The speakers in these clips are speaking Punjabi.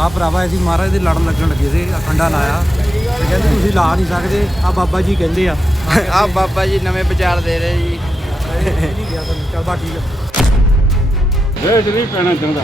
ਆ ਭਰਾਵਾ ਅਸੀਂ ਮਹਾਰਾਜ ਦੇ ਲੜ ਲੱਗਣ ਲੱਗੇ ਸੀ ਅਖੰਡਾ ਲਾਇਆ। ਤੇ ਕਹਿੰਦੇ ਤੁਸੀਂ ਲਾ ਨਹੀਂ ਸਕਦੇ। ਆ ਬਾਬਾ ਜੀ ਕਹਿੰਦੇ ਆ। ਆ ਬਾਬਾ ਜੀ ਨਵੇਂ ਵਿਚਾਰ ਦੇ ਰਹੇ ਜੀ। ਨਹੀਂ ਗਿਆ ਤੁਹਾਨੂੰ ਚੱਲ ਬਾ ਠੀਕ ਆ ਰੇਟ ਨਹੀਂ ਪੈਣਾ ਚਾਹੁੰਦਾ।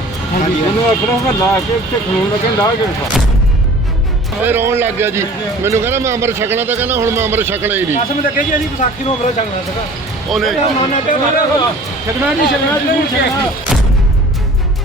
ਉਹਨੂੰ ਆਪਣਾ ਵਾ ਲਾ ਕੇ ਇੱਥੇ ਖਲੋਣ ਲੱਗੇ ਲਾ ਕੇ ਵਿਖਾ। ਇਹ ਰੋਣ ਲੱਗ ਗਿਆ ਜੀ। ਮੈਨੂੰ ਕਹਿੰਦਾ ਮੈਂ ਅੰਮ੍ਰਿਤ ਛਕਣਾ ਤਾਂ ਕਹਿੰਦਾ ਹੁਣ ਮੈਂ ਅੰਮ੍ਰਿਤ ਛਕਣਾ ਹੀ ਨਹੀਂ। ਅਸਮ ਲੱਗੇ ਜੀ ਅਸੀਂ ਵਿਸਾਖੀ ਨੂੰ ਅਮਰਾ ਚੱਲਣਾ ਸੀਗਾ। ਉਹਨੇ ਮਾਨਾ ਤੇ ਛਕਣਾ ਨਹੀਂ ਛਕਣਾ ਨਹੀਂ ਛਕਣਾ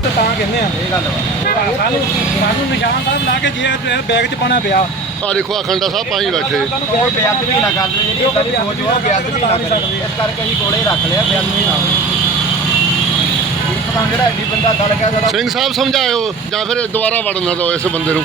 ਤਾਂ ਕਹਿੰਦੇ ਆ ਇਹ ਗੱਲ ਵਾ। ਸਾਨੂੰ ਸਾਨੂੰ ਨਿਸ਼ਾਨ ਸਾਹਿਬ ਲਾ ਕੇ ਜੇ ਬੈਗ 'ਚ ਪਾਣਾ ਪਿਆ। ਆ ਦੇਖੋ ਅਖੰਡਾ ਸਾਹਿਬ ਪਾਈ ਬੈਠੇ। ਕੋਈ ਬੇਅਦਬੀ ਨਾ ਕਰ ਲਓ ਜਿਹੜੀ ਕਦੀ ਸੋਚ ਉਹ ਬੇਅਦਬੀ ਨਾ ਕਰੇ ਇਸ ਕਰਕੇ ਅਸੀਂ ਕੋਲੇ ਰੱਖ ਲਿਆ ਬੇਅਦਬੀ ਨਾ ਪਤਾ ਜਿਹੜਾ ਐਡੀ ਬੰਦਾ ਗੱਲ ਕਹਿ ਸਕਦਾ ਸਿੰਘ ਸਾਹਿਬ ਸਮਝਾਇਓ ਜਾਂ ਫਿਰ ਦੁਬਾਰਾ ਵੜਨ ਨਾ ਦਿਓ ਇਸ ਬੰਦੇ ਨੂੰ।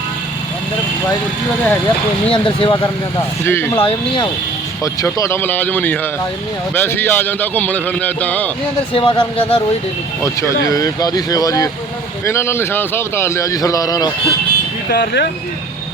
ਅੰਦਰ ਵਾਹਿਗੁਰੂ ਜੀ ਉਹਦੇ ਹੈਗੇ ਆ ਪ੍ਰੇਮੀ ਅੰਦਰ ਸੇਵਾ ਕਰਨ ਜਾਂਦਾ ਮੁਲਾਜ਼ਮ ਨਹੀਂ ਆ ਉਹ। ਅੱਛਾ ਤੁਹਾਡਾ ਮੁਲਾਜ਼ਮ ਨਹੀਂ ਹੈ। ਨਹੀਂ ਆ ਵੈਸੇ ਹੀ ਆ ਜਾਂਦਾ ਘੁੰਮਣ ਫਿਰਨ ਏਦਾਂ ਨਹੀਂ ਅੰਦਰ ਸੇਵਾ ਕਰਨ ਜਾਂਦਾ ਰੋਜ਼ ਡੇਲੀ ਅੱਛਾ ਜੀ ਇਹ ਕਾਦੀ ਸੇਵਾ ਜੀ? ਇਹਨਾਂ ਨਾਲ ਨਿਸ਼ਾਨ ਸਾਹਿਬ ਤਾਰ ਲਿਆ ਜੀ ਸਰਦਾਰਾਂ ਦਾ। ਕੀ ਤਾਰ ਲਿਆ?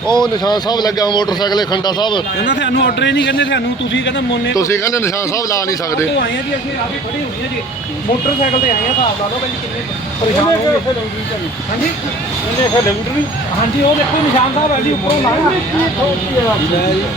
ਉਹ ਨਿਸ਼ਾਨ ਸਾਹਿਬ ਲੱਗਾ ਮੋਟਰਸਾਈਕਲ ਖੰਡਾ ਸਾਹਿਬ। ਕਹਿੰਦਾ ਤੁਹਾਨੂੰ ਆਰਡਰ ਹੀ ਨਹੀਂ ਕਹਿੰਦੇ ਤੁਹਾਨੂੰ ਤੁਸੀਂ ਕਹਿੰਦਾ ਮੋਨੇ ਤੁਸੀਂ ਕਹਿੰਦੇ ਨਿਸ਼ਾਨ ਸਾਹਿਬ ਲਾ ਨਹੀਂ ਸਕਦੇ। ਤੋਂ ਆਏ ਆ ਜੀ ਅਸੀਂ ਆਪ ਹੀ ਖੜੀ ਹੋਈ ਆ ਜੀ। ਮੋਟਰਸਾਈਕਲ ਤੇ ਆਏ ਆ ਹਿਸਾਬ ਲਾ ਲਓ ਭਾਈ ਕਿੰਨੇ ਪਰੇਸ਼ਾਨ ਹੋਗੇ ਹਾਂਜੀ? ਇਹਨੇ ਫਿਰ ਲਿਮਟਰੀ ਹਾਂਜੀ ਉਹ ਦੇਖੋ ਨਿਸ਼ਾਨ ਸਾਹਿਬ ਆ ਜੀ ਉੱਪਰੋਂ ਲਾਇਆ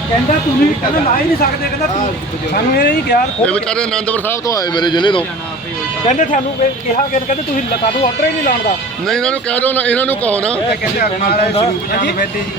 ਕਹਿੰਦਾ ਤੁਸੀਂ ਕਹਿੰਦਾ ਲਾ ਹੀ ਨਹੀਂ ਸਕਦੇ ਕਹਿੰਦਾ ਤੂੰ- ਸਾਨੂੰ ਇਹ ਨਹੀਂ ਕਿਹਾ ਇਹ ਵਿਚਾਰੇ ਆਨੰਦਪੁਰ ਸਾਹਿਬ ਤੋਂ ਆਏ ਮੇਰੇ ਜ਼ਿਲ੍ਹੇ ਤੋਂ। ਕਹਿੰਦੇ ਤੁਹਾਨੂੰ ਵੀ ਕਿਹਾ ਕਿ ਕਹਿੰਦੇ ਤੁਸੀਂ ਤੁਹਾਨੂੰ ਆਰਡਰ ਹੀ ਨਹੀਂ ਲਾਉਣ ਦਾ। ਨਹੀਂ ਇਹਨਾਂ ਨੂੰ ਕਹਿ ਦਿਓ ਨਾ ਇਹਨਾਂ ਨੂੰ ਕਹੋ ਨਾ। ਕਹਿੰਦੇ ਮਾਰਾ ਸਰੂਪ ਜਾਣ ਬੈਠੇ ਜੀ।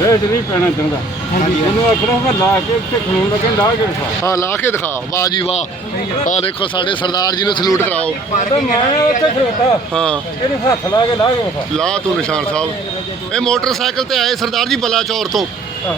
ਰੇਟ ਨਹੀਂ ਪੈਣਾ ਚਾਹੁੰਦਾ ਉਹਨੂੰ ਆਪਣਾ ਵਾ ਲਾ ਕੇ ਇੱਥੇ ਖਲੋਣ ਲੱਗੇ ਲਾ ਕੇ ਵਿਖਾ। ਹਾਂ ਲਾ ਕੇ ਦਿਖਾ। ਵਾਹ ਜੀ ਵਾਹ। ਆ ਦੇਖੋ ਸਾਡੇ ਸਰਦਾਰ ਜੀ ਨੂੰ ਸਲੂਟ ਕਰਾਓ। ਤਾਂ ਮੈਂ ਉੱਥੇ ਖਲੋਤਾ। ਹਾਂ। ਇਹਨੇ ਹੱਥ ਲਾ ਕੇ ਲਾ ਕੇ ਵਿਖਾ। ਲਾ ਤੂੰ ਨਿਸ਼ਾਨ ਸਾਹਿਬ। ਇਹ ਮੋਟਰਸਾਈਕਲ ਤੇ ਆਏ ਸਰਦਾਰ ਜੀ ਬਲਾਚੌਰ ਤੋਂ।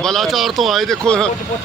ਬਲਾਚੌਰ ਤੋਂ ਆਏ ਦੇਖੋ,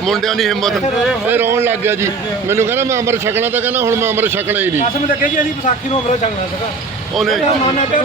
ਮੁੰਡਿਆਂ ਦੀ ਹਿੰਮਤ। ਇਹ ਰੋਣ ਲੱਗ ਗਿਆ ਜੀ। ਮੈਨੂੰ ਕਹਿੰਦਾ ਮੈਂ ਅੰਮ੍ਰਿਤ ਛਕਣਾ ਤਾਂ ਕਹਿੰਦਾ, ਹੁਣ ਮੈਂ ਅੰਮ੍ਰਿਤ ਛਕਣਾ ਹੀ ਨਹੀਂ। ਅਸਮ ਲੱਗੇ ਜੀ, ਅਸੀਂ ਵਿਸਾਖੀ ਨੂੰ ਅਮਰਾ ਚੱਲਣਾ ਸੀਗਾ। ਉਹਨੇ ਮਾਨਾ ਤੇ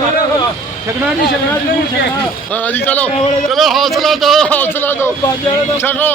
ਛਕਣਾ ਨਹੀਂ ਛਕਣਾ ਨਹੀਂ ਛਕਣਾ ਹਾਂ। ਜੀ ਚਲੋ ਚਲੋ ਹੌਸਲਾ ਦਿਓ ਹੌਸਲਾ ਦਿਓ। ਛਕੋ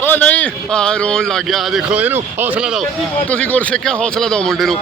ਉਹ ਨਹੀਂ ਆ ਰੋਣ ਲੱਗ ਗਿਆ ਦੇਖੋ ਇਹਨੂੰ ਹੌਸਲਾ ਦਿਓ। ਤੁਸੀਂ ਗੁਰ ਸਿੱਖਿਆ ਹੌਸਲਾ ਦਿਓ ਮੁੰਡੇ ਨੂੰ।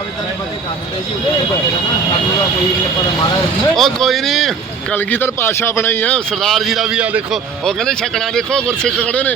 ਉਹ ਕੋਈ ਨਹੀਂ ਕਲਗੀਧਰ ਪਾਸ਼ਾ ਬਣਾਈ ਹੈ ਸਰਦਾਰ ਜੀ ਦਾ ਵੀ ਆ ਦੇਖੋ। ਉਹ ਕਹਿੰਦੇ ਛਕਣਾ ਦੇਖੋ ਗੁਰਸਿੱਖ ਖੜੇ ਨੇ।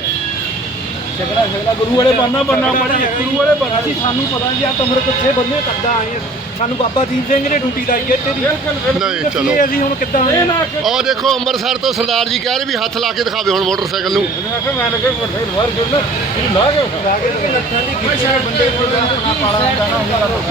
ਛਕਣਾ ਛਕਣਾ ਗੁਰੂ ਵਾਲੇ ਬੰਨਾ ਬੰਨਾ ਪੜੇ ਗੁਰੂ ਵਾਲੇ ਬੰਨਾ ਸੀ ਸਾਨੂੰ ਪਤਾ ਨਹੀਂ ਆ ਤਮਰ ਕਿੱਥੇ ਬੰਨੇ ਕਰਦਾ ਆਏ ਆ। ਸਾਨੂੰ ਬਾਬਾ ਦੀਪ ਸਿੰਘ ਨੇ ਡਿਊਟੀ ਲਾਈ ਹੈ ਤੇਰੀ ਨਹੀਂ, ਚਲੋ। ਅਸੀਂ ਹੁਣ ਕਿੱਦਾਂ ਆਏ ਉਹ ਦੇਖੋ ਅੰਮ੍ਰਿਤਸਰ ਤੋਂ ਸਰਦਾਰ ਜੀ ਕਹਿ ਰਹੇ ਵੀ ਹੱਥ ਲਾ ਕੇ ਦਿਖਾਵੇ ਹੁਣ ਮੋਟਰਸਾਈਕਲ ਨੂੰ।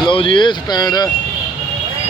ਲਓ ਜੀ ਇਹ ਸਟੈਂਡ ਹੈ।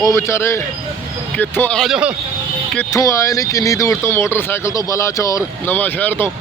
ਉਹ ਵਿਚਾਰੇ ਕਿੱਥੋਂ ਆ ਜਾਓ? ਕਿੱਥੋਂ ਆਏ ਨੇ? ਕਿੰਨੀ ਦੂਰ ਤੋਂ? ਮੋਟਰਸਾਈਕਲ ਤੋਂ ਬਲਾਚੌਰ ਨਵਾਂ ਸ਼ਹਿਰ ਤੋਂ।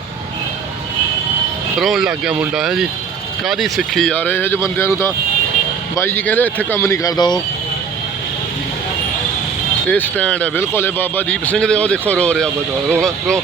ਰੋਣ ਲੱਗ ਗਿਆ ਮੁੰਡਾ ਹੈ ਜੀ। ਕਾਦੀ ਸਿੱਖੀ ਯਾਰ ਇਹ ਜਿਹੇ ਬੰਦਿਆਂ ਨੂੰ ਤਾਂ? ਬਾਈ ਜੀ ਕਹਿੰਦੇ ਇੱਥੇ ਕੰਮ ਨਹੀਂ ਕਰਦਾ ਉਹ। ਇਹ ਸਟੈਂਡ ਹੈ ਬਿਲਕੁਲ, ਇਹ ਬਾਬਾ ਦੀਪ ਸਿੰਘ ਦੇ, ਉਹ ਦੇਖੋ ਰੋ ਰਿਹਾ ਬੰਦਾ, ਰੋਣਾ, ਰੋ।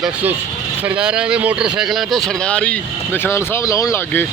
ਦੱਸੋ, ਸਰਦਾਰਾਂ ਦੇ ਮੋਟਰਸਾਈਕਲਾਂ ਤੋਂ ਸਰਦਾਰੀ ਨਿਸ਼ਾਨ ਸਾਹਿਬ ਲਾਉਣ ਲੱਗ ਗਏ।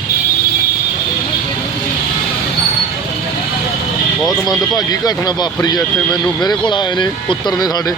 ਬਹੁਤ ਮੰਦਭਾਗੀ ਘਟਨਾ ਵਾਪਰੀ ਹੈ ਇੱਥੇ ਮੈਨੂੰ, ਮੇਰੇ ਕੋਲ ਆਏ ਨੇ ਪੁੱਤਰ ਨੇ ਸਾਡੇ।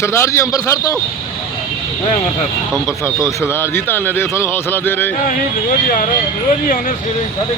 ਸਰਦਾਰ ਜੀ ਅੰਮ੍ਰਿਤਸਰ ਤੋਂ? ਮੈਂ ਅੰਮ੍ਰਿਤਸਰ। ਅੰਮ੍ਰਿਤਸਰ ਤੋਂ ਸਰਦਾਰ ਜੀ ਧੰਨ ਦੇ ਤੁਹਾਨੂੰ ਹੌਸਲਾ ਦੇ ਰਹੇ। ਅਸੀਂ ਰੋਜ਼ ਰੋਜ਼ ਹੀ ਆਉਂਦੇ ਸਵੇਰੇ ਵਜੇ।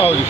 ਆਓ ਜੀ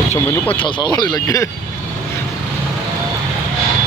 ਅੱਛਾ ਮੈਨੂੰ ਭੱਠਾ ਸਾਹਿਬ ਵਾਲੇ ਲੱਗੇ।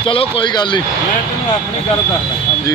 ਚਲੋ ਕੋਈ ਗੱਲ ਨਹੀਂ। ਮੈਂ ਤੈਨੂੰ ਆਪਣੀ ਗੱਲ ਦੱਸਦਾ। ਜੀ।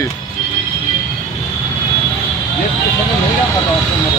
ਜੇ ਕਿਸੇ ਨੂੰ ਨਹੀਂ ਪਤਾ ਉਸ ਨੂੰ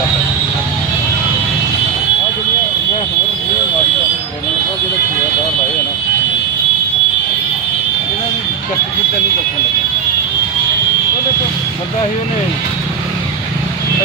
ਬੰਦਾ ਹੀ ਉਹਨੇ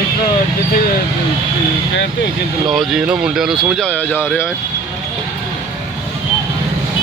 ਇੱਕ ਜਿੱਥੇ ਕਹਿੰਦੇ ਜਿੰਦ ਲਓ ਜੀ, ਇਹਨਾਂ ਮੁੰਡਿਆਂ ਨੂੰ ਸਮਝਾਇਆ ਜਾ ਰਿਹਾ ਹੈ।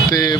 ਤੇ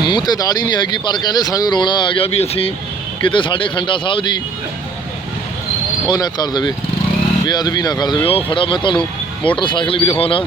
ਮੂੰਹ ਤੇ ਦਾੜੀ ਨਹੀਂ ਹੈਗੀ, ਪਰ ਕਹਿੰਦੇ ਸਾਨੂੰ ਰੋਣਾ ਆ ਗਿਆ ਵੀ ਅਸੀਂ ਕਿਤੇ ਸਾਡੇ ਖੰਡਾ ਸਾਹਿਬ ਜੀ, ਉਹ ਨਾ ਕਰ ਦੇਵੇ, ਬੇਅਦਬੀ ਨਾ ਕਰ ਦੇਵੇ। ਉਹ ਖੜਾ ਮੈਂ ਤੁਹਾਨੂੰ ਮੋਟਰਸਾਈਕਲ ਵੀ ਦਿਖਾਉਣਾ।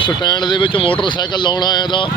ਸਟੈਂਡ ਦੇ ਵਿੱਚ ਮੋਟਰਸਾਈਕਲ ਲਾਉਣ ਆਇਆ ਦਾ।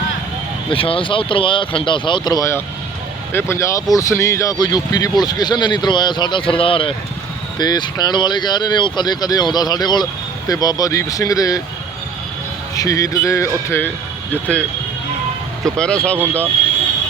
ਨਿਸ਼ਾਨ ਸਾਹਿਬ ਤਰਵਾਇਆ, ਖੰਡਾ ਸਾਹਿਬ ਤਰਵਾਇਆ। ਇਹ ਪੰਜਾਬ ਪੁਲਿਸ ਨਹੀਂ ਜਾਂ ਕੋਈ ਯੂਪੀ ਦੀ ਪੁਲਿਸ ਕਿਸੇ ਨੇ ਨਹੀਂ ਤਰਵਾਇਆ, ਸਾਡਾ ਸਰਦਾਰ ਹੈ। ਤੇ ਸਟੈਂਡ ਵਾਲੇ ਕਹਿ ਰਹੇ ਨੇ, ਉਹ ਕਦੇ ਕਦੇ ਆਉਂਦਾ ਸਾਡੇ ਕੋਲ। ਤੇ ਬਾਬਾ ਦੀਪ ਸਿੰਘ ਦੇ ਸ਼ਹੀਦ ਦੇ ਉੱਥੇ, ਜਿੱਥੇ ਚੁਪਹਿਰਾ ਸਾਹਿਬ ਹੁੰਦਾ,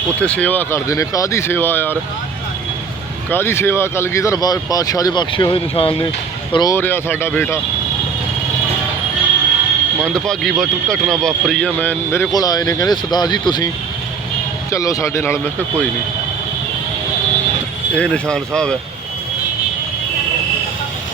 ਉੱਥੇ ਸੇਵਾ ਕਰਦੇ ਨੇ। ਕਾਦੀ ਸੇਵਾ ਯਾਰ? ਕਾਦੀ ਸੇਵਾ? ਕਲਗੀਧਰ ਬਾ- ਪਾਤਸ਼ਾਹ ਦੇ ਬਖਸ਼ੇ ਹੋਏ ਨਿਸ਼ਾਨ ਨੇ। ਰੋ ਰਿਹਾ ਸਾਡਾ ਬੇਟਾ। ਮੰਦਭਾਗੀ ਘਟਨਾ ਵਾਪਰੀ ਹੈ ਮੈਂ ਮੇਰੇ ਕੋਲ ਆਏ ਨੇ, ਕਹਿੰਦੇ, ਸਰਦਾਰ ਜੀ, ਤੁਸੀਂ ਚੱਲੋ ਸਾਡੇ ਨਾਲ। ਮੈਂ ਕਿਹਾ, ਕੋਈ ਨਹੀਂ। ਇਹ ਨਿਸ਼ਾਨ ਸਾਹਿਬ ਹੈ।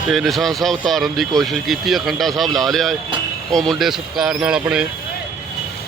ਇਹ ਨਿਸ਼ਾਨ ਸਾਹਿਬ ਧਾਰਨ ਦੀ ਕੋਸ਼ਿਸ਼ ਕੀਤੀ ਹੈ ਖੰਡਾ ਸਾਹਿਬ ਲਾ ਲਿਆ ਹੈ ਉਹ ਮੁੰਡੇ ਸਤਕਾਰ ਨਾਲ ਆਪਣੇ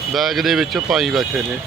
ਬੈਗ ਦੇ ਵਿੱਚ ਪਾਈ ਬੈਠੇ ਨੇ।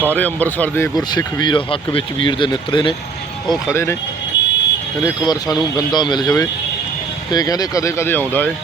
ਸਾਰੇ ਅੰਮ੍ਰਿਤਸਰ ਦੇ ਗੁਰਸਿੱਖ ਵੀਰ, ਹੱਕ ਵਿੱਚ ਵੀਰ ਦੇ ਨਿਤਰੇ ਨੇ। ਉਹ ਖੜੇ ਨੇ। ਕਹਿੰਦੇ, ਇੱਕ ਵਾਰ ਸਾਨੂੰ ਗੰਦਾ ਮਿਲ ਜਾਵੇ। ਤੇ ਕਹਿੰਦੇ ਕਦੇ ਕਦੇ ਆਉਂਦਾ ਏ।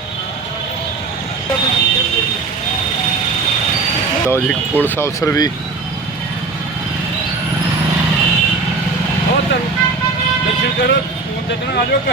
ਲਓ ਜੀ ਪੁਲਿਸ ਅਫਸਰ ਵੀ।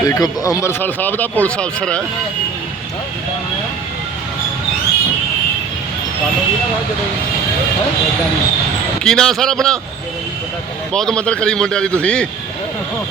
ਇੱਕ ਅੰਮ੍ਰਿਤਸਰ ਸਾਹਿਬ ਦਾ ਪੁਲਿਸ ਅਫਸਰ ਹੈ। ਕੀ ਨਾਂ ਸਰ ਆਪਣਾ? ਬਹੁਤ ਮਦਦ ਕਰੀ ਮੁੰਡਿਆਂ ਦੀ ਤੁਸੀਂ।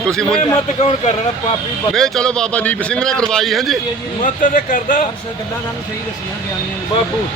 ਤੁਸੀਂ ਮੈਂ ਮੁੰਡੇ ਮਤ ਕੌਣ ਕਰਨਾ? ਪਾਪੀ ਨਹੀਂ ਚਲੋ ਬਾਬਾ ਦੀਪ ਸਿੰਘ ਨੇ ਕਰਵਾਈ ਹੈ ਜੀ ਮਤ ਤੇ ਕਰਦਾ। ਗੱਲਾਂ ਸਾਨੂੰ ਸਹੀ ਦੱਸੀਆਂ ਗਿਆਨੀਆਂ ਨੇ ਬਾਬੂ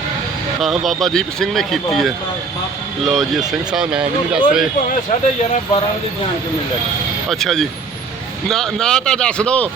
ਹਾਂ ਬਾਬਾ ਦੀਪ ਸਿੰਘ ਨੇ ਕੀਤੀ ਹੈ। ਲਓ ਜੀ ਸਿੰਘ ਸਾਹਿਬ ਨਾਮ ਵੀ ਨਹੀਂ ਦੱਸ ਰਹੇ। ਭਾਵੇਂ 11:30 12 ਦੀ ਜਾਣ ਕੇ ਮਿਲ ਅੱਛਾ ਜੀ। ਨਾ ਨਾ ਤਾਂ ਦੱਸ ਦਿਓ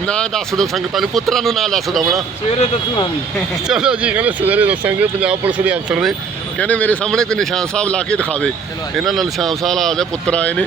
ਨਾ ਦੱਸ ਦਿਓ ਸੰਗਤਾਂ ਨੂੰ ਪੁੱਤਰਾਂ ਨੂੰ ਨਾ ਦੱਸ ਦਵਣਾ ਸਵੇਰੇ ਦੱਸੂਗਾ ਵੀ ਚਲੋ ਜੀ ਕਹਿੰਦੇ ਸਵੇਰੇ ਦੱਸਾਂਗੇ ਪੰਜਾਬ ਪੁਲਿਸ ਦੇ ਅਫਸਰ ਨੇ। ਕਹਿੰਦੇ ਮੇਰੇ ਸਾਹਮਣੇ ਕੋਈ ਨਿਸ਼ਾਨ ਸਾਹਿਬ ਲਾ ਕੇ ਦਿਖਾਵੇ। ਇਹਨਾਂ ਨਾਲ ਨਿਸ਼ਾਨ ਸਾਹਿਬ ਆਪਦੇ ਪੁੱਤਰ ਆਏ ਨੇ।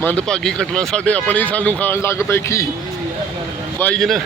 ਮੰਦਭਾਗੀ ਘਟਨਾ ਸਾਡੇ ਆਪਣੇ ਹੀ ਸਾਨੂੰ ਖਾਣ ਲੱਗ ਪਈ ਕੀ? ਬਾਈ ਜੀ ਨੇ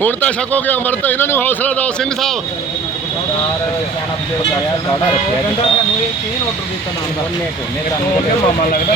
ਹੁਣ ਤਾਂ ਛਕੋਗੇ ਅਮਰਤ, ਇਹਨਾਂ ਨੂੰ ਹੌਸਲਾ ਦਿਓ, ਸਿੰਘ ਸਾਹਿਬ। ਕਹਿੰਦਾ ਸਾਨੂੰ ਇਹ ਚੇਨ ਆਰਡਰ ਦਿੱਤਾ ਨਾਮ ਦਾ। ਉਹਨੇ ਕੋਨੇ ਗ੍ਰਾਮ ਮਾਮਾ ਲੱਗਦਾ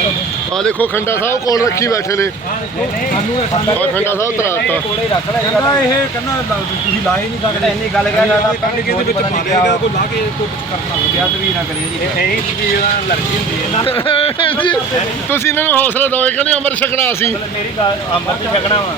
ਆ ਦੇਖੋ ਖੰਡਾ ਸਾਹਿਬ ਕੋਲ ਰੱਖੀ ਬੈਠੇ ਨੇ। ਸਾਨੂੰ ਖੰਡਾ ਸਾਹਿਬ ਤਰਾਤਾ ਕੋਲੇ ਰੱਖ ਲੈ ਕਹਿੰਦਾ ਇਹ ਕਹਿੰਦਾ ਤੁਸੀਂ ਲਾ ਹੀ ਨਹੀਂ ਸਕਦੇ। ਇੰਨੀ ਗੱਲ ਕਹਿ ਰਿਹਾ ਕੱਢ ਕੇ ਇਹਦੇ ਵਿੱਚ ਮਾਰੇਗਾ ਕੋਈ ਲਾ ਕੇ ਕੋਈ ਕੁਝ ਕਰਨਾ। ਯਾਦ ਵੀ ਨਾ ਕਰੀਏ ਜੀ। ਇਹੀ ਚੀਜ਼ ਉਹਨਾਂ ਲੜਕੀ ਹੁੰਦੀ ਹੈ ਤੁਸੀਂ ਇਹਨਾਂ ਨੂੰ ਹੌਸਲਾ ਦਿਓ ਕਹਿੰਦੇ ਅਮਰ ਛਕਣਾ ਅਸੀਂ। ਮੇਰੀ ਗੱਲ ਅੰਮ੍ਰਿਤ ਛਕਣਾ ਵਾ।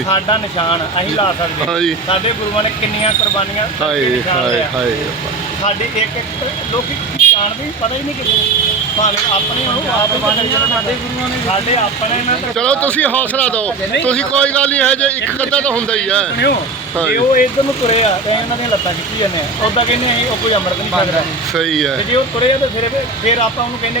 ਸਾਡਾ ਨਿਸ਼ਾਨ ਅਸੀਂ ਲਾ ਸਕਦੇ ਹਾਂ। ਸਾਡੇ ਗੁਰੂਆਂ ਨੇ ਕਿੰਨੀਆਂ ਕੁਰਬਾਨੀਆਂ ਹਾਏ ਨਿਸ਼ਾਨ ਹਾਏ ਲਿਆ। ਸਾਡੇ ਇੱਕ ਇੱਕ ਲੋਕੀ ਜਾਣਦੇ ਹੀ ਪਤਾ ਹੀ ਨਹੀਂ ਕਿਸੇ ਨੂੰ। ਭਾਵੇਂ ਆਪਣੇ ਹੋਣ ਆਪ ਬਾਣੀਆਂ ਸਾਡੇ ਗੁਰੂਆਂ ਨੇ ਸਾਡੇ ਆਪਣੇ ਨਾਲ ਤਾਂ ਚਲੋ ਤੁਸੀਂ ਹੌਸਲਾ ਦਿਓ। ਤੁਸੀਂ ਕੋਈ ਗੱਲ ਨਹੀਂ ਹੈ ਜੇ ਇੱਕ ਕੱਦਾ ਤਾਂ ਹੁੰਦਾ ਹੀ ਹੈ। ਸੁਣਿਓ ਹਾਂ ਜੇ ਜੀ। ਉਹ ਇੱਧਰ ਨੂੰ ਤੁਰੇ ਆ ਤੇ ਇਹਨਾਂ ਦੀਆਂ ਲੱਤਾਂ ਖਿੱਚੀ ਜਾਂਦੇ ਆ। ਉਦਾਂ ਕਹਿੰਦੇ ਅਸੀਂ ਉਹ ਕੋਈ ਅੰਮ੍ਰਿਤ ਨਹੀਂ ਛਕਦਾ ਸਹੀ ਹੈ। ਤੇ ਜੇ ਉਹ ਤੁਰੇ ਆ ਤੇ ਫਿਰ ਫਿਰ ਆਪਾਂ ਉਹਨੂੰ ਕਹਿੰਦੇ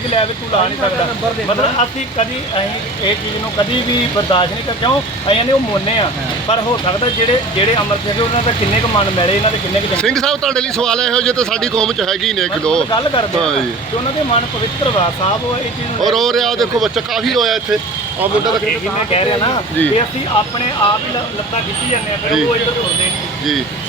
ਕਿ ਲੈ ਵੀ ਤੂੰ ਲਾ ਨਹੀਂ ਸਕਦਾ। ਮਤਲਬ ਅਸੀਂ ਕਦੀ ਅਸੀਂ ਇਹ ਚੀਜ਼ ਨੂੰ ਕਦੀ ਵੀ ਬਰਦਾਸ਼ਤ ਨਹੀਂ ਕਰ ਕਿਉਂ? ਅਸੀਂ ਨੇ ਉਹ ਮੋਨੇ ਆ। ਪਰ ਹੋ ਸਕਦਾ ਜਿਹੜੇ ਜਿਹੜੇ ਅੰਮ੍ਰਿਤ ਛਕੇ ਉਹਨਾਂ ਦਾ ਕਿੰਨੇ ਕੁ ਮਨ ਮਿਲੇ ਇਹਨਾਂ ਦੇ ਕਿੰਨੇ ਕੁ ਚੰਗੇ ਸਿੰਘ ਸਾਹਿਬ ਤੁਹਾਡੇ ਲਈ ਸਵਾਲ ਇਹੋ ਜਿਹੇ ਤਾਂ ਸਾਡੀ ਕੌਮ 'ਚ ਹੈਗੀ ਨੇ ਇੱਕ ਦੋ। ਗੱਲ ਕਰਦੇ ਹਾਂ ਆ ਜੀ ਕਿ ਉਹਨਾਂ ਦੇ ਮਨ ਪਵਿੱਤਰ ਵਾ ਸਾਹਿਬ ਉਹ ਇਹ ਚੀਜ਼ ਨੂੰ ਔਰ ਹੋ ਰਿਹਾ ਦੇਖੋ ਬੱਚਾ ਕਾਫੀ ਰੋਇਆ ਇੱਥੇ ਆ ਮੁੰਡਾ ਤਾਂ ਇਹੀ ਮੈਂ ਕਹਿ ਰਿਹਾ ਨਾ ਜੀ। ਕਿ ਅਸੀਂ ਆਪਣੇ ਆਪ ਹੀ ਲ- ਲੱਤਾਂ ਖਿੱਚੀ ਜਾਂਦੇ ਆ ਫਿਰ। ਉਹ ਇੱਧਰ ਤੁਰਦੇ ਨਹੀਂ ਜੀ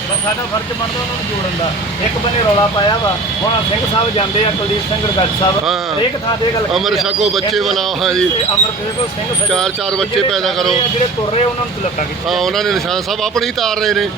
ਬਸ ਸਾਡਾ ਫਰਜ਼ ਬਣਦਾ ਉਹਨਾਂ ਨੂੰ ਜੋੜਨ ਦਾ ਇੱਕ ਬੰਨੇ ਰੌਲਾ ਪਾਇਆ ਵਾ ਹੁਣ ਸਿੰਘ ਸਾਹਿਬ ਜਾਂਦੇ ਆ ਕੁਲਦੀਪ ਸਿੰਘ ਰਗੜ ਸਾਹਿਬ ਹਾਂ। ਹਰੇਕ ਥਾਂ ਤੇ ਇਹ ਗੱਲ ਅਮਰ ਕਹਿੰਦੇ ਆ। ਛਕੋ, ਬੱਚੇ ਕਹਿੰਦੇ ਬਣਾਓ, ਹਾਂ ਜੀ। ਤੇ ਅਮਰ ਛਕੋ ਸਿੰਘ ਸਜੋ। ਚਾਰ- ਚਾਰ ਬੱਚੇ ਜਿਹੜੇ ਪੈਦਾ ਕਰੋ। ਜਿਹੜੇ ਤੁਰ ਰਹੇ ਉਹਨਾਂ ਨੂੰ ਲੱਤਾਂ ਖਿੱਚੀ ਹਾਂ ਉਹਨਾਂ ਨੇ ਨਿਸ਼ਾਨ ਸਾਹਿਬ ਆਪਣੇ ਹੀ ਤਾਰ ਰਹੇ ਨੇ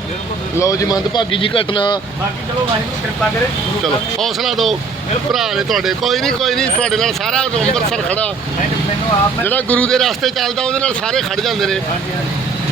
ਲਓ ਜੀ ਮੰਦਭਾਗੀ ਜੀ ਘਟਨਾ ਬਾਕੀ ਚਲੋ ਵਾਹਿਗੁਰੂ ਕਿਰਪਾ ਕਰੇ ਗੁਰੂ ਚਲੋ ਸਾਹਿਬ ਨੇ- ਹੌਸਲਾ ਦਿਓ ਭਰਾ ਨੇ ਤੁਹਾਡੇ, ਕੋਈ ਨਹੀਂ ਕੋਈ ਨਹੀਂ, ਤੁਹਾਡੇ ਨਾਲ ਸਾਰਾ ਅੰਮ੍ਰਿਤਸਰ ਖੜਾ। ਜਿਹੜਾ ਗੁਰੂ ਦੇ ਰਸਤੇ ਚੱਲਦਾ, ਉਹਦੇ ਨਾਲ ਸਾਰੇ ਖੜ ਜਾਂਦੇ ਨੇ। ਹਾਂਜੀ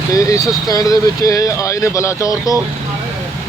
ਤੇ ਇਸ ਸਟੈਂਡ ਦੇ ਵਿੱਚ ਇਹ ਆਏ ਨੇ ਬਲਾਚੌਰ ਤੋਂ।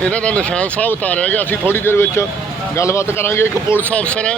ਇਹਨਾਂ ਦਾ ਨਿਸ਼ਾਨ ਸਾਹਿਬ ਉਤਾਰਿਆ ਗਿਆ। ਅਸੀਂ ਥੋੜੀ ਦੇਰ ਵਿੱਚ ਗੱਲਬਾਤ ਕਰਾਂਗੇ। ਇੱਕ ਪੁਲਿਸ ਅਫਸਰ ਹੈ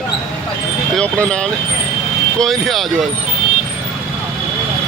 ਤੇ ਉਹ ਆਪਣਾ ਨਾਮ ਕੋਈ ਨਹੀਂ ਆ ਜਾਓ।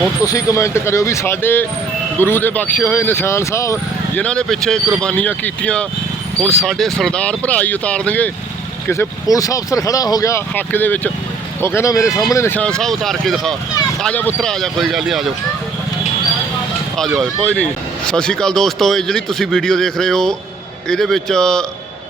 ਹੁਣ ਤੁਸੀਂ ਕਮੈਂਟ ਕਰਿਓ ਵੀ ਸਾਡੇ ਗੁਰੂ ਦੇ ਬਖਸ਼ੇ ਹੋਏ ਨਿਸ਼ਾਨ ਸਾਹਿਬ, ਜਿਨ੍ਹਾਂ ਨੇ ਪਿੱਛੇ ਕੁਰਬਾਨੀਆਂ ਕੀਤੀਆਂ, ਹੁਣ ਸਾਡੇ ਸਰਦਾਰ ਭਰਾ ਹੀ ਉਤਾਰ ਦੇਣਗੇ ਕਿਸੇ ਪੁਲਿਸ ਅਫਸਰ ਖੜਾ ਹੋ ਗਿਆ ਹੱਕ ਦੇ ਵਿੱਚ ਉਹ ਕਹਿੰਦਾ ਮੇਰੇ ਸਾਹਮਣੇ ਨਿਸ਼ਾਨ ਸਾਹਿਬ ਉਤਾਰ ਕੇ ਦਿਖਾ। ਆ ਜਾ ਪੁੱਤਰ ਆ ਜਾ ਕੋਈ ਗੱਲ ਨਹੀਂ ਆ ਜਾਓ। ਆ ਜਾਓ ਆ ਜਾਓ, ਕੋਈ ਨਹੀਂ। ਸਤਿ ਸ਼੍ਰੀ ਅਕਾਲ ਦੋਸਤੋ ਇਹ ਜਿਹੜੀ ਤੁਸੀਂ ਵੀਡੀਓ ਦੇਖ ਰਹੇ ਹੋ ਇਹਦੇ ਵਿੱਚ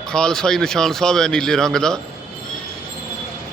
ਖਾਲਸਾਈ ਨਿਸ਼ਾਨ ਸਾਹਿਬ ਹੈ ਨੀਲੇ ਰੰਗ ਦਾ।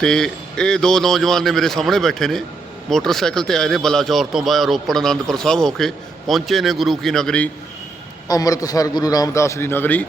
ਤੇ ਇਹ ਦੋ ਨੌਜਵਾਨ ਨੇ ਮੇਰੇ ਸਾਹਮਣੇ ਬੈਠੇ ਨੇ। ਮੋਟਰਸਾਈਕਲ ਤੇ ਆਏ ਨੇ ਬਲਾਚੌਰ ਤੋਂ ਬਾਇਆ ਰੋਪੜ ਆਨੰਦਪੁਰ ਸਾਹਿਬ ਹੋ ਕੇ ਪਹੁੰਚੇ ਨੇ ਗੁਰੂ ਕੀ ਨਗਰੀ ਅੰਮ੍ਰਿਤਸਰ ਗੁਰੂ ਰਾਮਦਾਸ ਦੀ ਨਗਰੀ।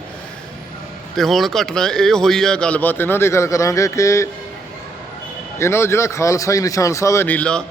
ਤੇ ਹੁਣ ਘਟਨਾ ਇਹ ਹੋਈ ਹੈ ਗੱਲਬਾਤ ਇਹਨਾਂ ਦੇ ਗੱਲ ਕਰਾਂਗੇ ਕਿ ਇਹਨਾਂ ਦਾ ਜਿਹੜਾ ਖਾਲਸਾਈ ਨਿਸ਼ਾਨ ਸਾਹਿਬ ਹੈ ਨੀਲਾ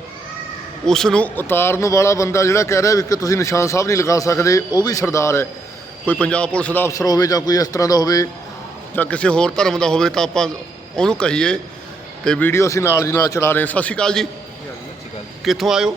ਉਸ ਨੂੰ ਉਤਾਰਨ ਵਾਲਾ ਬੰਦਾ ਜਿਹੜਾ ਕਹਿ ਰਿਹਾ ਵੀ ਕਿ ਤੁਸੀਂ ਨਿਸ਼ਾਨ ਸਾਹਿਬ ਨਹੀਂ ਲਗਾ ਸਕਦੇ ਉਹ ਵੀ ਸਰਦਾਰ ਹੈ। ਕੋਈ ਪੰਜਾਬ ਪੁਲਿਸ ਦਾ ਅਫਸਰ ਹੋਵੇ ਜਾਂ ਕੋਈ ਇਸ ਤਰ੍ਹਾਂ ਦਾ ਹੋਵੇ ਜਾਂ ਕਿਸੇ ਹੋਰ ਧਰਮ ਦਾ ਹੋਵੇ ਤਾਂ ਆਪਾਂ ਉਹਨੂੰ ਕਹੀਏ ਤੇ ਵੀਡੀਓ ਅਸੀਂ ਨਾਲ ਦੀ ਨਾਲ ਚਲਾ ਰਹੇ ਹਾਂ। ਸਤਿ ਸ਼੍ਰੀ ਅਕਾਲ ਜੀ। ਕਿੱਥੋਂ ਆਇਓ?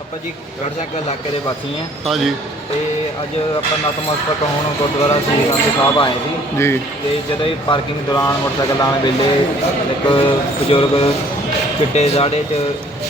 ਆਪਾਂ ਜੀ ਗੜਜੱਗ ਇਲਾਕੇ ਦੇ ਵਾਸੀ ਆ ਹਾਂਜੀ। ਤੇ ਅੱਜ ਆਪਾਂ ਨਤਮਸਤਕ ਹੋਣ ਗੁਰਦੁਆਰਾ ਸ੍ਰੀ ਗ੍ਰੰਥ ਸਾਹਿਬ ਆਏ ਸੀ। ਜੀ। ਤੇ ਜਦੋਂ ਇਹ ਪਾਰਕਿੰਗ ਦੌਰਾਨ ਮੋਟਰਸਾਈਕਲ ਲਾਉਣ ਵੇਲੇ ਇੱਕ ਬਜ਼ੁਰਗ ਚਿੱਟੇ ਦਾੜੇ 'ਚ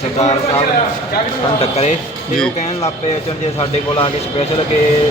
ਸਰਦਾਰ ਸਾਹਿਬ ਨੂੰ ਟੱਕਰੇ। ਤੇ ਉਹ ਕਹਿਣ ਲੱਗ ਪਏ ਅਚਨ ਜੇ ਸਾਡੇ ਕੋਲ ਆ ਕੇ ਸਪੈਸ਼ਲ ਕਿ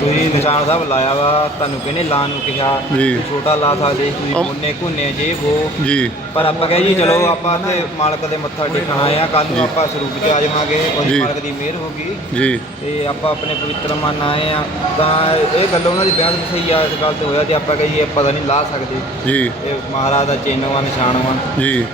ਤੁਸੀਂ ਨਿਸ਼ਾਨ ਸਾਹਿਬ ਲਾਇਆ ਵਾ ਤੁਹਾਨੂੰ ਕਿਹਨੇ ਲਾਉਣ ਨੂੰ ਕਿਹਾ? ਜੀ। ਤੁਸੀਂ ਛੋਟਾ ਲਾ ਸਕਦੇ ਤੁਸੀਂ ਅਮ- ਮੁੰਨੇ ਘੁੰਨੇ ਜੇ ਉਹ ਜੀ। ਪਰ ਆਪਾਂ ਕਹੇ ਜੀ ਚਲੋ ਆਪਾਂ ਤੇ ਮਾਲਕ ਦੇ ਮੱਥਾ ਟੇਕਣਾ ਆ ਕੱਲ ਨੂੰ ਆਪਾਂ ਸਰੂਪ 'ਚ ਆ ਜਾਵਾਂਗੇ ਜੀ। ਉਹ ਮਾਲਕ ਦੀ ਮਿਹਰ ਹੋਗੀ ਜੀ। ਤੇ ਆਪਾਂ ਆਪਣੇ ਪਵਿੱਤਰ ਮਨ ਆਏ ਆ। ਤਾਂ ਇਹ ਗੱਲ ਉਹਨਾਂ ਦੀ ਬਿਆਨ ਸਹੀ ਆ ਇਸ ਗੱਲ ਤੇ ਹੋਇਆ ਤੇ ਆਪਾਂ ਕਹੀਏ ਪਤਾ ਨਹੀਂ ਲਾ ਸਕਦੇ। ਜੀ। ਇਹ ਮਹਾਰਾਜ ਦਾ ਚਿੰਨ੍ਹ ਵਾ ਨਿਸ਼ਾਨ ਵਾ ਜੀ।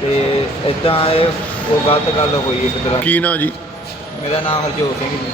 ਤੇ ਇਦਾਂ ਇਹ ਉਹ ਗਲਤ ਗੱਲ ਹੋਈ ਇੱਕ ਤਰ੍ਹਾਂ। ਕੀ ਨਾਂ ਜੀ? ਮੇਰਾ ਨਾਮ ਹਰਜੋਤ ਸਿੰਘ ਜੀ।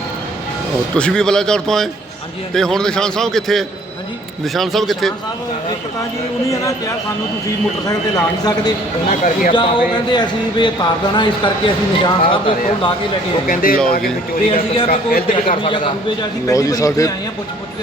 ਉਹ ਤੁਸੀਂ ਵੀ ਬਲਾਚੌਰ ਤੋਂ ਆਏ? ਹਾਂਜੀ ਤੇ ਹੁਣ ਨਿਸ਼ਾਨ ਸਾਹਿਬ ਕਿੱਥੇ? ਹੈ ਹਾਂਜੀ। ਨਿਸ਼ਾਨ ਸਾਹਿਬ ਕਿੱਥੇ? ਸਾਹਿਬ ਇੱਕ ਤਾਂ ਜੀ ਉਹਨੇ ਨਾ ਕਿਹਾ ਸਾਨੂੰ ਤੁਸੀਂ ਮੋਟਰਸਾਈਕਲ ਤੇ ਲਾ ਨਹੀਂ ਸਕਦੇ। ਉਹਨਾਂ ਕਰਕੇ ਆਪਾਂ ਉਹ ਕਹਿੰਦੇ ਅਸੀਂ ਵੀ ਇਹ ਤਾਰ ਦੇਣਾ ਇਸ ਕਰਕੇ ਅਸੀਂ ਨਿਸ਼ਾਨ ਸਾਹਿਬ ਦੇ ਉੱਪਰ ਲਾ ਕੇ ਲੈ ਕੇ ਉਹ। ਕਹਿੰਦੇ ਲਓ ਲਾ ਕੇ ਜੀ। ਚੋਰੀ ਅਸੀਂ ਕਿਹਾ ਵੀ ਕੋਈ ਵੀ ਕਰ ਸਕਦਾ। ਲਓ ਜੀ, ਸਾਡੇ-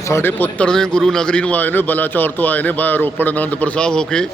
ਸਾਡੇ ਪੁੱਤਰ ਨੇ ਗੁਰੂ ਨਗਰੀ ਨੂੰ ਆਏ ਨੇ ਬਲਾਚੌਰ ਤੋਂ ਆਏ ਨੇ ਬਾਇਆ ਰੋਪੜ ਆਨੰਦਪੁਰ ਸਾਹਿਬ ਹੋ ਕੇ।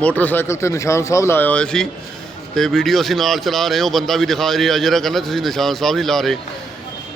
ਮੋਟਰਸਾਈਕਲ ਤੇ ਨਿਸ਼ਾਨ ਸਾਹਿਬ ਲਾਇਆ ਹੋਇਆ ਸੀ ਤੇ ਵੀਡੀਓ ਅਸੀਂ ਨਾਲ ਚਲਾ ਰਹੇ ਹਾਂ ਉਹ ਬੰਦਾ ਵੀ ਦਿਖਾ ਰਿਹਾ ਜਿਹੜਾ ਕਹਿੰਦਾ ਤੁਸੀਂ ਨਿਸ਼ਾਨ ਸਾਹਿਬ ਨਹੀਂ ਲਾ ਰਹੇ।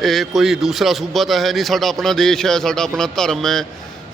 ਇਹ ਕੋਈ ਦੂਸਰਾ ਸੂਬਾ ਤਾਂ ਹੈ ਨਹੀਂ ਸਾਡਾ ਆਪਣਾ ਦੇਸ਼ ਹੈ ਸਾਡਾ ਆਪਣਾ ਧਰਮ ਹੈ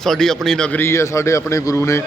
ਸਾਡੀ ਆਪਣੀ ਨਗਰੀ ਹੈ ਸਾਡੇ ਆਪਣੇ ਗੁਰੂ ਨੇ।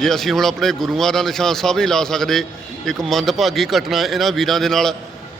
ਜੇ ਅਸੀਂ ਹੁਣ ਆਪਣੇ ਗੁਰੂਆਂ ਦਾ ਨਿਸ਼ਾਨ ਸਾਹਿਬ ਨਹੀਂ ਲਾ ਸਕਦੇ ਇੱਕ ਮੰਦਭਾਗੀ ਘਟਨਾ ਇਹਨਾਂ ਵੀਰਾਂ ਦੇ ਨਾਲ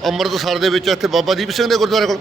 ਅੰਮ੍ਰਿਤਸਰ ਦੇ ਵਿੱਚ ਇੱਥੇ ਬਾਬਾ ਦੀਪ ਸਿੰਘ ਦੇ ਗੁਰਦੁਆਰੇ ਕੋਲ।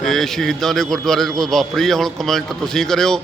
ਤੇ ਸ਼ਹੀਦਾਂ ਦੇ ਗੁਰਦੁਆਰੇ ਦੇ ਕੋਲ ਵਾਪਰੀ ਹੈ ਹੁਣ ਕਮੈਂਟ ਤੁਸੀਂ ਕਰਿਓ।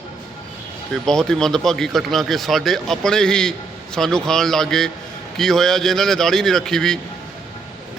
ਤੇ ਬਹੁਤ ਹੀ ਮੰਦਭਾਗੀ ਘਟਨਾ ਕਿ ਸਾਡੇ ਆਪਣੇ ਹੀ ਸਾਨੂੰ ਖਾਣ ਲੱਗ। ਗਏ ਕੀ ਹੋਇਆ ਜੇ ਇਹਨਾਂ ਨੇ ਦਾੜੀ ਨਹੀਂ ਰੱਖੀ ਵੀ?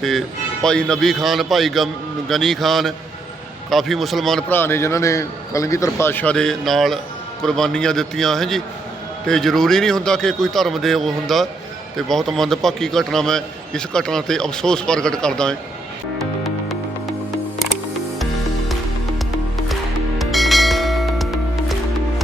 ਤੇ ਭਾਈ ਨਬੀ ਖਾਨ, ਭਾਈ ਗਮ- ਗਨੀ ਖਾਨ, ਕਾਫੀ ਮੁਸਲਮਾਨ ਭਰਾ ਨੇ ਜਿਨ੍ਹਾਂ ਨੇ ਕਲਗੀਧਰ ਪਾਤਸ਼ਾਹ ਦੇ ਨਾਲ ਕੁਰਬਾਨੀਆਂ ਦਿੱਤੀਆਂ, ਹੈ ਜੀ? ਤੇ ਜ਼ਰੂਰੀ ਨਹੀਂ ਹੁੰਦਾ ਕਿ ਕੋਈ ਧਰਮ ਦੇ ਉਹ ਹੁੰਦਾ। ਤੇ ਬਹੁਤ ਮੰਦਭਾਗੀ ਘਟਨਾ ਮੈਂ ਇਸ ਘਟਨਾ ਤੇ ਅਫਸੋਸ ਪ੍ਰਗਟ ਕਰਦਾ ਹਾਂ।